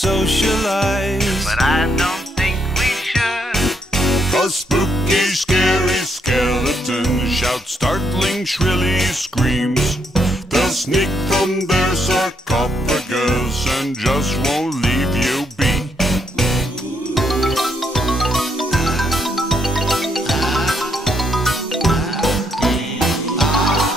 socialize. But I don't think we should. Cause spooky, scary skeletons shout startling, shrilly screams. They'll sneak from their sarcophagus and just won't leave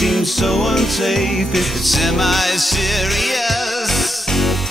bones so unsafe if it's semi-serious.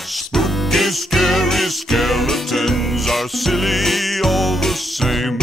Spooky, scary skeletons are silly all the same.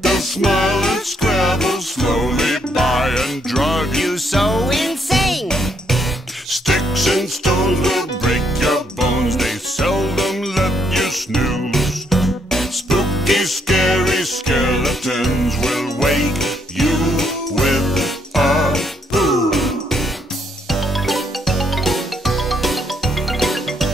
They'll smile and scrabble slowly by and drive you So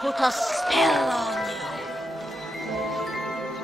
put a spell on you.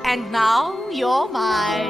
And now you're mine.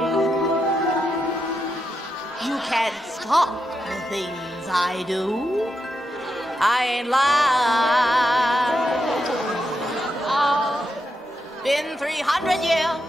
You can't stop the things I do. I ain't lying. Oh, been 300 years,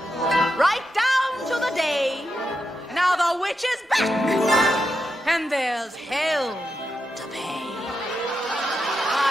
right down to the day. Now the witch is back, and there's hell to pay.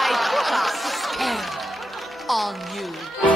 I put a on you.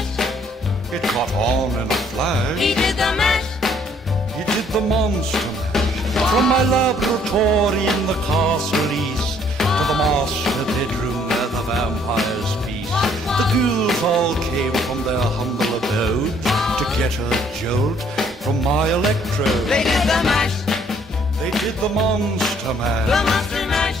The monster Mash. the monster mash.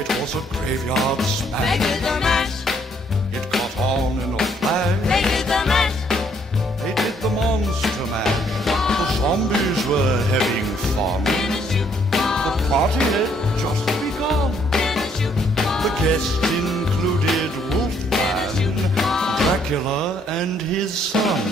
It was a graveyard smash. They did the mash, It caught on in a flash. they did the mash. They did the monster mash. The zombies were having fun. The party had just begun. The guests included Wolfman, Dracula, and his son.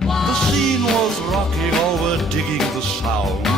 The scene was rocking, all were digging the sounds.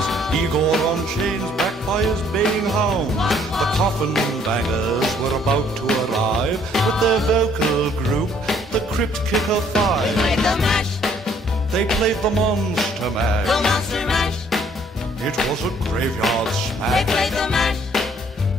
Igor on chains, backed by his baying hounds. The coffin bangers were about to arrive with their vocal group, the Crypt Kicker Five. They Played the mash, They played the Monster mash. the monster mash. It was a graveyard smash. They played the mash,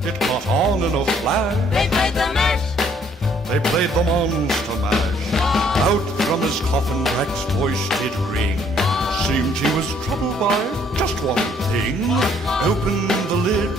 It caught on in a flash. they played the mash. They played the monster mash. Out from his coffin, Drac's voice did ring. Seemed he was troubled by just one thing. Opened the lid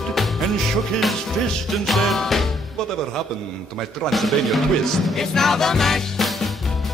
and shook his fist and said, Whatever happened to my Transylvania twist? It's now the mash,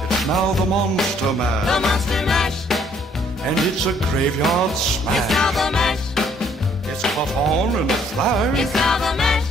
It's now the monster the mash. monster mash. And it's a graveyard smash. It's now the mash, It's caught on in a flash. it's now the mash.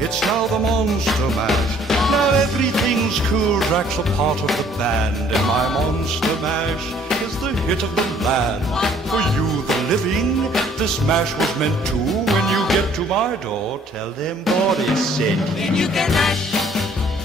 It's now the monster mash. Now everything's cool. Drac's a part of the band, and my monster mash is the hit of the land. For you, the living, this mash was meant to. When you get to my door, tell them God is sent. Then you can mash,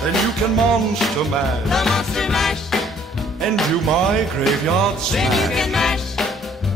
Then you can monster mash. the mash monster mash. and do my graveyard Then you can mash,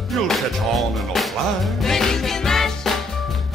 You'll catch on in a flash. then you can mash.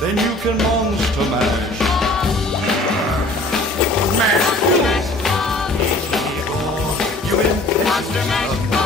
Then you can monster mash. Monster mash, You in monster mash. mash.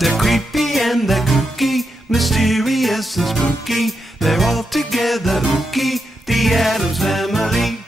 They're creepy and they're kooky, mysterious and spooky. They're all together ooky, the Addams family.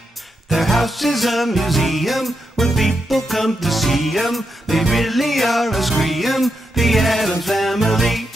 Their house is a museum. When people come to see 'em, they really are a scream. The Addams family.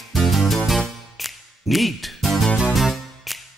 Neat.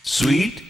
Sweet.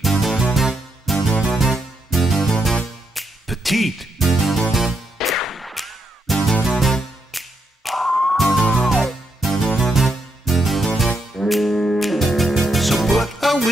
Petite.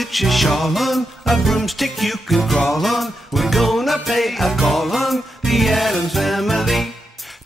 Put a shawl on, a broomstick you can crawl on. We're gonna pay a call on the Addams family.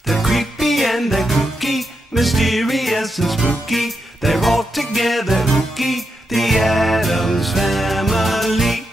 They're creepy and they're kooky, mysterious and spooky. They're all together ooky, the Addams family.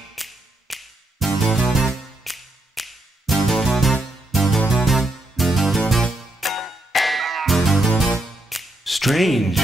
Strange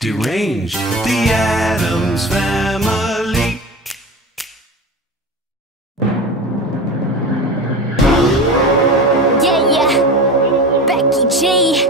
deranged. The Addams family. Yeah, yeah. Becky G.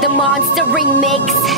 The Monster Remix.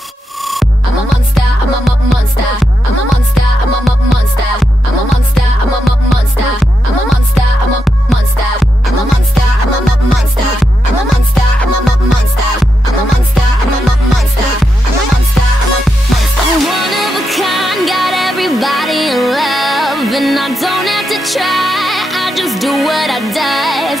try, I just do what I dive.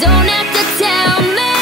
Don't have to tell me.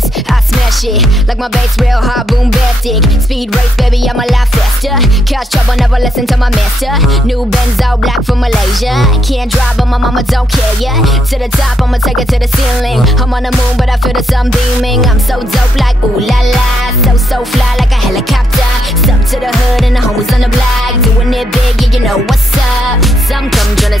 That it Like my bass real hard, bombastic. Speed race, baby, I'm a lot faster. Catch trouble, never listen to my master. New Benz, all black from Malaysia. Can't drive, but my mama don't care, yeah. To the top, I'ma take it to the ceiling. I'm on the moon, but I feel the sun beaming. I'm so dope, like ooh la la. So, so fly, like a helicopter. Stuck to the hood and the homies on the block. Doing it big, yeah, you know what's up. Some come tryna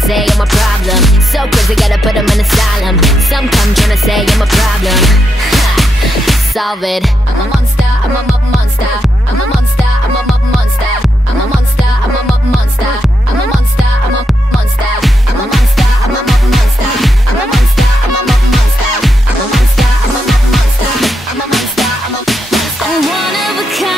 say I'm a problem. So crazy, gotta put them in asylum. Some come tryna say I'm a problem. Ha, Solve it. I'm a monster, I'm a monster,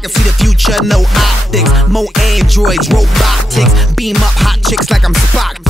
can see the future, no optics. More androids, robotics. Beam up hot chicks like I'm Spock.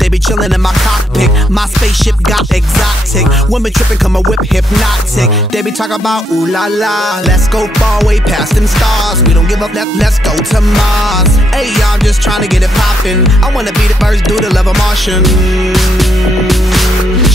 They be chillin' in my cockpit. My spaceship got exotic. Women trippin', come a whip hypnotic. They be talking about ooh la la. Let's go far way past them stars. We don't give up, let, let's go to Mars. Hey, y'all, I'm just trying to get it poppin'. I wanna be the first dude to love a Martian.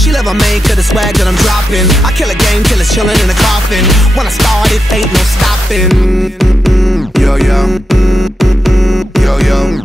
She love a man cause the swag that I'm dropping. I kill a game till it's chillin' in the coffin. When I start, it ain't no stopping. Yo, yo. Yo, yo.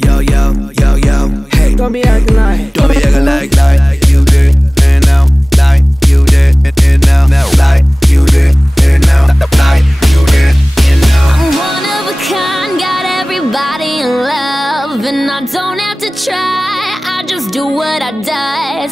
Yo, yo, yo, yo. Hey. Don't be acting like. Don't be acting like, like you did. And now, like you did. And now, now, like you did. And now, like you did. And now. I'm one of a kind, got everybody in love, and I don't have to try. Just do what I does.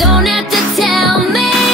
Don't have to tell me,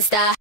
monster.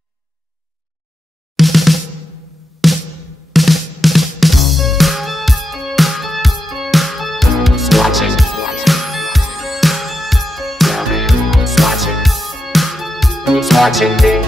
Swatching me.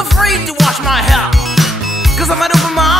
I'm afraid to wash my hair. Cause I might open my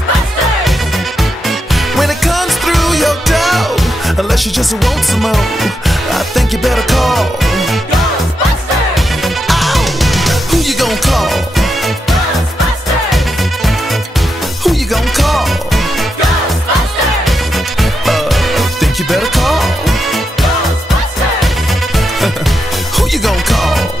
Wow.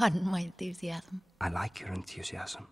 Pardon my enthusiasm. I like your enthusiasm.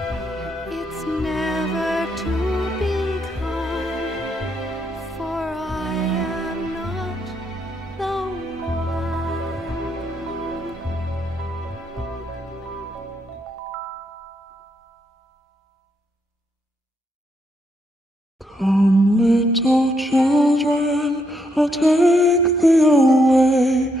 Come, little children, I'll take thee away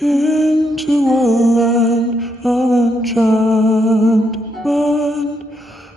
into a land of enchantment.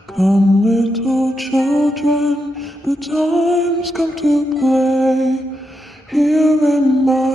Come, little children, the time's come to play here in my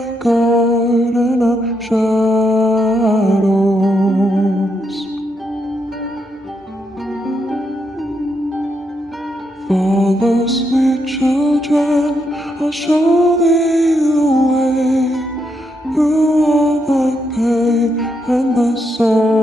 children, I'll show thee the way through all the pain and the sorrows.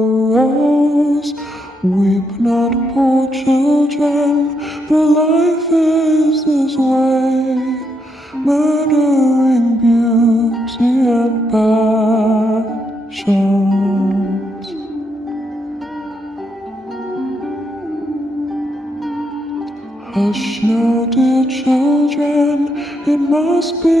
Must be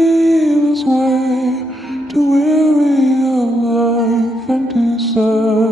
this way to weary of life and deceptions.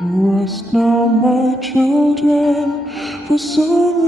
Rest now, my children, for soon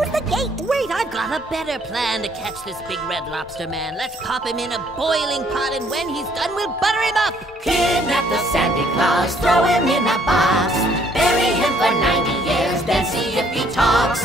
gate. Wait, I've got a better plan to catch this big red lobster man. Let's pop him in a boiling pot, and when he's done, we'll butter him up. Kidnap the Santa Claus, throw him in a box, bury him for 90 years, then see if he talks.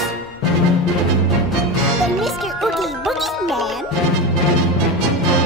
Then Mr. Oogie Boogie Man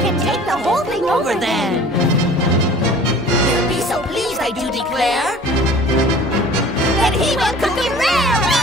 can take the whole thing over, Over then. He'll be so pleased, I do declare. That he will cook it rare.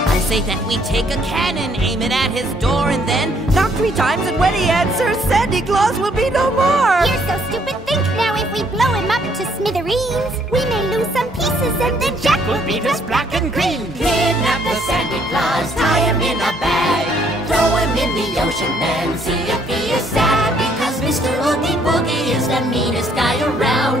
Say that we take a cannon, aim it at his door, and then knock three times, and when he answers, Sandy Claws will be no more. You're so stupid. Think now if we blow him up to smithereens, we may lose some pieces and then Jack will beat us black and green. Kidnap the Santa Claus, tie him in a bag, throw him in the ocean, then see if he is sad. Because Mr. Oogie Boogie is the meanest guy around.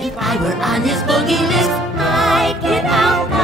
If I were on his boogie list, I'd get out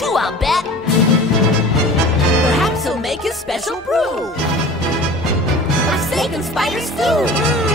too, I'll bet. Perhaps he'll make his special brew of snake and spider stew.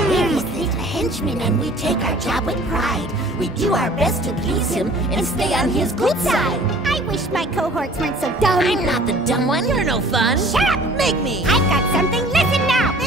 We're his little henchmen and we take our job with pride. We do our best to please him and stay on his good side. I wish my cohorts weren't so dumb. I'm not the dumb one. You're no fun. Shut up! Make me. I've got something.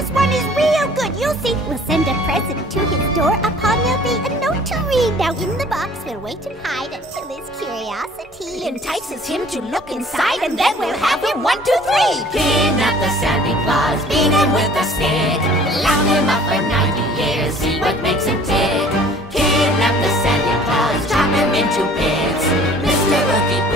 This one is real good. You'll see. We'll send a present to his door. Upon there'll be a note to read. Now in the box, we'll wait and hide until his curiosity entices him to look inside and then we'll have him one, two, three. Kidnap the Santa Claus, beat him with a stick, lock him up for 90 years, see what makes him tick. Kidnap the Santa Claus, chop him into bits. Mr. Oogie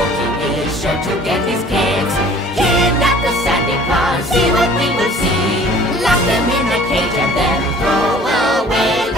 Boogie is sure to get his kicks. Kidnap the Santa Claus, see what we will see. Them in a cage and then throw away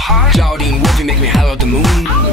heart. Clawdeen Wolfie make me howl at the moon.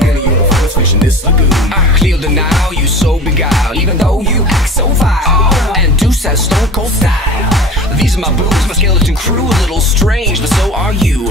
Any uniforms fish in this lagoon. Cleo de Nile, you so beguiled, even though you act so vile. Oh. And Deuce has stone cold style. These are my boobs, my skeleton crew, a little strange, but so are you.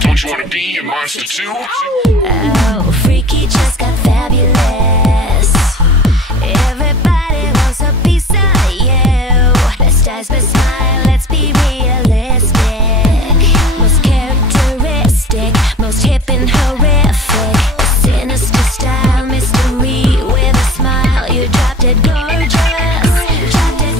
Don't you wanna be a monster too? Oh, freaky just got fabulous.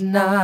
It's not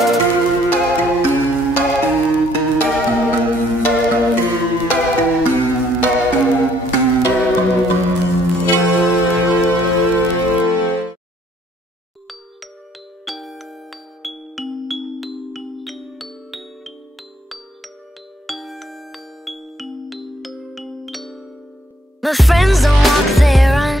My friends don't walk, they run.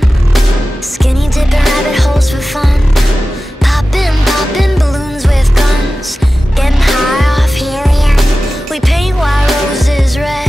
Skinny dipping rabbit holes for fun. Popping, popping balloons with guns. Getting high off helium. We paint white roses red.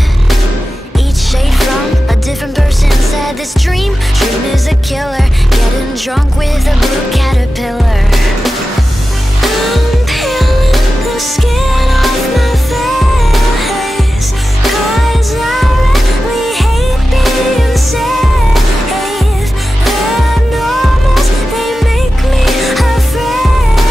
Each shade from a different person said This dream, dream is a killer. Getting drunk with a blue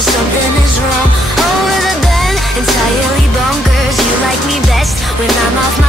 sure something is wrong. Over the bend, entirely bonkers. You like me best when I'm off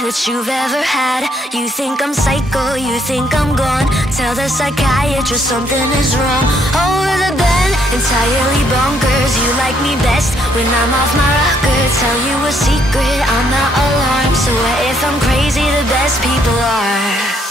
that you've ever had. You think I'm psycho, you think I'm gone. Tell the psychiatrist something is wrong. Over the bend, entirely bonkers. You like me best when I'm off my rocker. Tell you a secret, I'm not alarmed. So what if I'm crazy, the best people are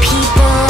people